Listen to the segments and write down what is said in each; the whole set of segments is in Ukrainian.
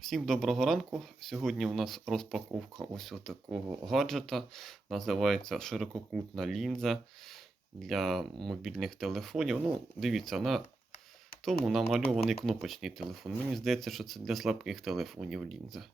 Всім доброго ранку. Сьогодні у нас розпаковка ось такого гаджета. Називається ширококутна лінза для мобільних телефонів. Ну, дивіться, на тому намальований кнопочний телефон. Мені здається, що це для слабких телефонів лінза.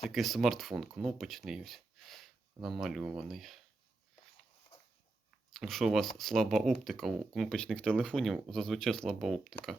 Такий смартфон кнопочний ось намальований. Якщо у вас слаба оптика, у кнопочних телефонів зазвичай слаба оптика.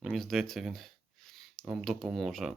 Мені здається, він вам допоможе.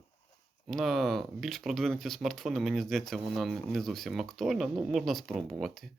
На більш продвинуті смартфони, мені здається, вона не зовсім актуальна. Ну, можна спробувати.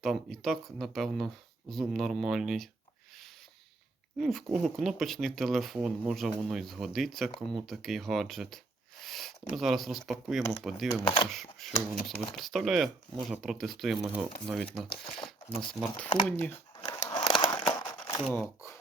Там і так, напевно, зум нормальний. Ну, в кого кнопочний телефон, може воно і згодиться, кому такий гаджет. Ми зараз розпакуємо, подивимося, що- воно собі представляє. Може протестуємо його навіть на, на смартфоні. Так.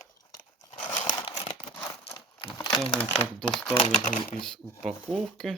Ми так достали його із упаковки.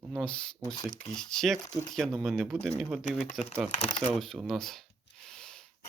У нас ось якийсь чек тут є, але ми не будемо його дивитися. Так, оце ось у нас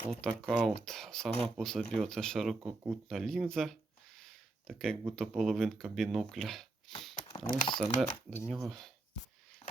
отака от сама по собі оце ширококутна лінза. Така як будто половинка бінокля. А ось саме до нього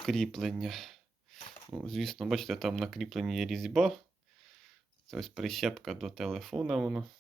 кріплення. Ну, звісно, бачите, там на кріпленні є різьба. Це ось прищепка до телефона воно.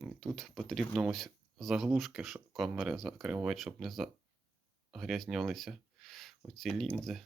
І Тут потрібно ось заглушки, щоб камери закривають, щоб не загрязнялися оці лінзи.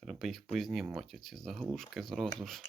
Треба їх познімати, оці заглушки зразу ж.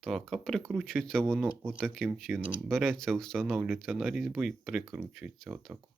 Так, а прикручується воно отаким чином. Береться, встановлюється на різьбу і прикручується отаку.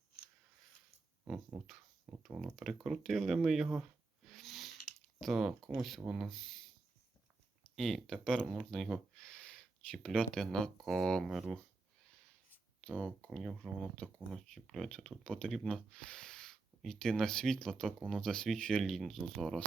О, От, от воно прикрутили ми його. Так, ось воно. І тепер можна його чіпляти на камеру. Так, як воно так воно чіпляється? Тут потрібно йти на світло, так воно засвічує лінзу зараз.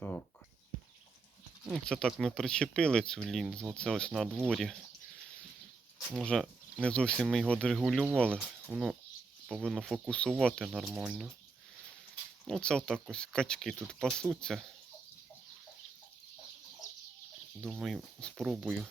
Так. Ну, це так ми причепили цю лінзу. Оце ось на дворі. Може, не зовсім ми його дорегулювали. Воно повинно фокусувати нормально. Ну, це отак ось качки тут пасуться. Думаю, спробую.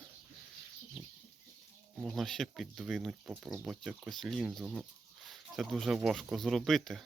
Можна ще піддвинути, попробувати якось лінзу. Ну, це дуже важко зробити.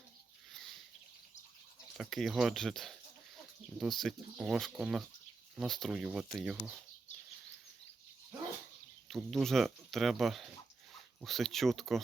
Такий гаджет досить важко на... настроювати його. Тут дуже треба усе чітко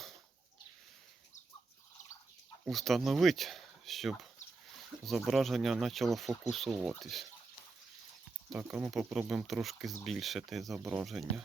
установити, щоб зображення почало фокусуватись. Так, а ну попробуємо трошки збільшити зображення.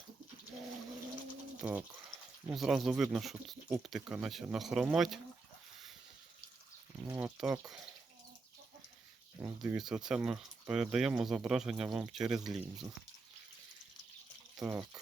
Так. Ну, зразу видно, що тут оптика наче нахромать. Ну а так. Ось дивіться, оце ми передаємо зображення вам через лінзу. Так.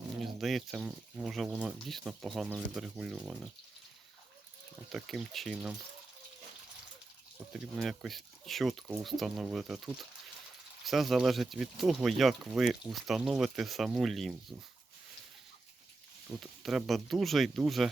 Мені здається, може воно дійсно погано відрегульоване. Таким чином. Потрібно якось чітко установити. Тут все залежить від того, як ви установите саму лінзу. Тут треба дуже і дуже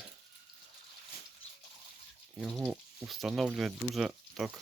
його установлювати дуже так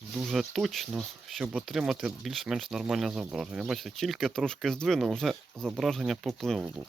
дуже точно, щоб отримати більш-менш нормальне зображення. Бачите, тільки трошки здвинув, вже зображення попливло.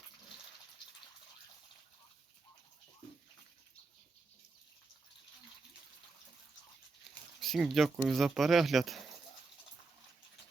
Всім дякую за перегляд.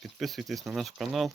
Підписуйтесь на наш канал.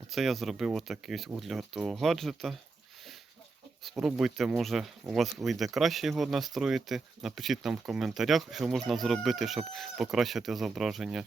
Оце я зробив отакий ось огляд того гаджета. Спробуйте, може у вас вийде краще його настроїти. Напишіть нам в коментарях, що можна зробити, щоб покращити зображення.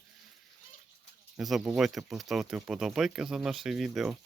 Не забувайте поставити вподобайки за наше відео.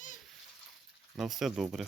На все добре.